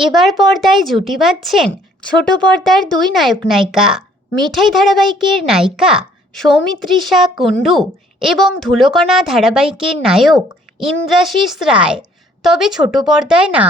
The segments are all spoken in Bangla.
এবার পর্দায় জুটি বাঁধছেন ছোট পর্দার দুই নায়ক নায়িকা, মিঠাই ধারাবাহিকের নায়িকা সৌমিত্রিষা কুণ্ডু এবং ধুলোকণা ধারাবাহিকের নায়ক ইন্দ্রাশিস রায়। তবে ছোট পর্দায় না,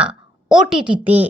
ওটিটিতে।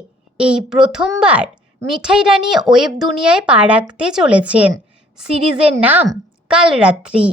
এই প্রথমবার মিঠাই রানী ওয়েব দুনিয়ায় পা রাখতে চলেছেন। সিরিজের নাম কালরাত্রি।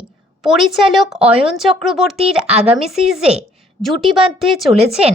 পরিচালক অয়ন চক্রবর্তীর আগামী সিরিজে জুটি বাঁধতে চলেছেন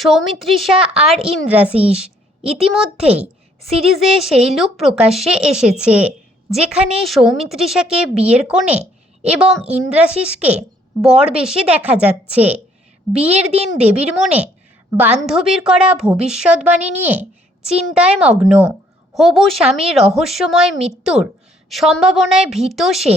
সৌমিত্রিষা আর ইন্দ্রাশিস ইতিমধ্যেই সিরিজে সেই লুক প্রকাশ্যে এসেছে, যেখানে সৌমিত্রিষাকে বিয়ের কোণে এবং ইন্দ্রাশিসকে বর বেশে দেখা যাচ্ছে। বিয়ের দিন দেবীর মনে বান্ধবীর করা ভবিষ্যৎবাণী নিয়ে চিন্তায় মগ্ন। হবু স্বামীর রহস্যময় মৃত্যুর সম্ভাবনায় ভীত সে।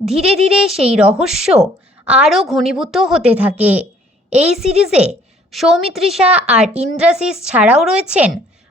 ধীরে ধীরে সেই রহস্য আরও ঘনীভূত হতে থাকে। এই সিরিজে সৌমিত্রিষা আর ইন্দ্রাশিস ছাড়াও রয়েছেন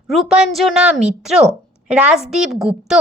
রূপাঞ্জনা মিত্র, রাজদীপ গুপ্ত,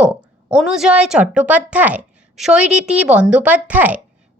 অনুজয় চট্টোপাধ্যায়, শৈরীতি বন্দ্যোপাধ্যায়।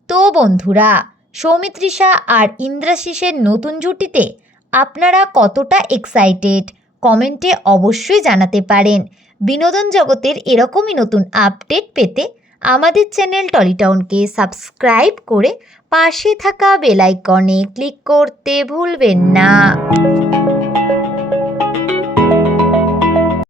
তো বন্ধুরা, সৌমিত্রিষা আর ইন্দ্রাশিসের নতুন জুটিতে আপনারা কতটা এক্সাইটেড কমেন্টে অবশ্যই জানাতে পারেন। বিনোদন জগতের এরকমই নতুন আপডেট পেতে আমাদের চ্যানেল টলিটাউনকে সাবস্ক্রাইব করে পাশে থাকা বেলাইকনে ক্লিক করতে ভুলবেন না।